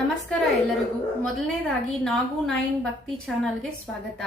ನಮಸ್ಕಾರ ಎಲ್ಲರಿಗೂ. ಮೊದಲನೇದಾಗಿ ನಾಗು ನಾಯಿನ್ ಭಕ್ತಿ ಚಾನಲ್ಗೆ ಸ್ವಾಗತ.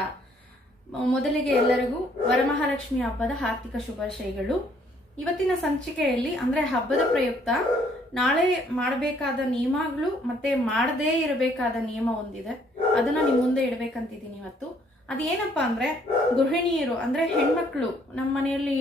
ಮೊದಲಿಗೆ ಎಲ್ಲರಿಗೂ ವರಮಹಾಲಕ್ಷ್ಮಿ ಹಬ್ಬದ ಹಾರ್ದಿಕ ಶುಭಾಶಯಗಳು. ಇವತ್ತಿನ ಸಂಚಿಕೆಯಲ್ಲಿ ಅಂದ್ರೆ ಹಬ್ಬದ ಪ್ರಯುಕ್ತ ನಾಳೆ ಮಾಡಬೇಕಾದ ನಿಯಮಗಳು ಮತ್ತೆ ಮಾಡದೇ ಇರಬೇಕಾದ ನಿಯಮ ಒಂದಿದೆ. ಅದನ್ನ ನಿಮ್ ಮುಂದೆ ಇಡಬೇಕಂತಿದ್ದೀನಿ ಇವತ್ತು. ಅದೇನಪ್ಪ ಅಂದ್ರೆ ಗೃಹಿಣಿಯರು ಅಂದ್ರೆ ಹೆಣ್ಮಕ್ಳು ನಮ್ಮ ಮನೆಯಲ್ಲಿ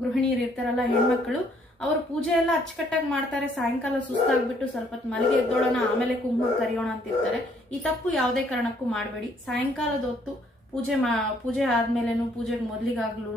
ಗೃಹಿಣಿಯರು ಇರ್ತಾರಲ್ಲ, ಹೆಣ್ಮಕ್ಳು ಅವ್ರು ಪೂಜೆ ಎಲ್ಲ ಅಚ್ಚುಕಟ್ಟಾಗಿ ಮಾಡ್ತಾರೆ, ಸಾಯಂಕಾಲ ಸುಸ್ತಾಗ್ಬಿಟ್ಟು ಸ್ವಲ್ಪ ಮಲಗಿ ಎದ್ದೋಳೋಣ, ಆಮೇಲೆ ಕುಂಕುಮ ಕರಿಯೋಣ ಅಂತಿರ್ತಾರೆ ಈ ತಪ್ಪು ಯಾವುದೇ ಕಾರಣಕ್ಕೂ ಮಾಡಬೇಡಿ. ಸಾಯಂಕಾಲದ ಹೊತ್ತು ಪೂಜೆ ಮಾ, ಪೂಜೆ ಆದ್ಮೇಲೆನು, ಪೂಜೆಗೆ ಮೊದಲಿಗಾಗ್ಲೂ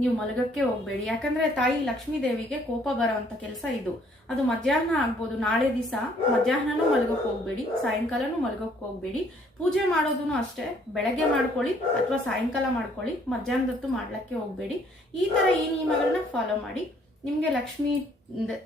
ನೀವು ಮಲಗಕ್ಕೆ ಹೋಗ್ಬೇಡಿ. ಯಾಕಂದ್ರೆ ತಾಯಿ ಲಕ್ಷ್ಮೀ ದೇವಿಗೆ ಕೋಪ ಬರೋಂತ ಕೆಲಸ ಇದು. ಅದು ಮಧ್ಯಾಹ್ನ ಆಗ್ಬೋದು. ನಾಳೆ ದಿವಸ ಮಧ್ಯಾಹ್ನನೂ ಮಲಗಕ್ಕೆ ಹೋಗ್ಬೇಡಿ, ಸಾಯಂಕಾಲನೂ ಮಲಗಕ್ಕೆ ಹೋಗ್ಬೇಡಿ. ಪೂಜೆ ಮಾಡೋದೂ ಅಷ್ಟೇ. ಬೆಳಗ್ಗೆ ಮಾಡ್ಕೊಳ್ಳಿ ಅಥವಾ ಸಾಯಂಕಾಲ ಮಾಡ್ಕೊಳ್ಳಿ, ಮಧ್ಯಾಹ್ನದತ್ತು ಮಾಡ್ಲಕ್ಕೆ ಹೋಗ್ಬೇಡಿ. ಈ ತರ ಈ ನಿಯಮಗಳನ್ನ ಫಾಲೋ ಮಾಡಿ. ನಿಮ್ಗೆ ಲಕ್ಷ್ಮೀ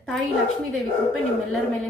ತಾಯಿ ಲಕ್ಷ್ಮೀ ದೇವಿ ಕೃಪೆ ನಿಮ್ಮೆಲ್ಲರ ಮೇಲೆ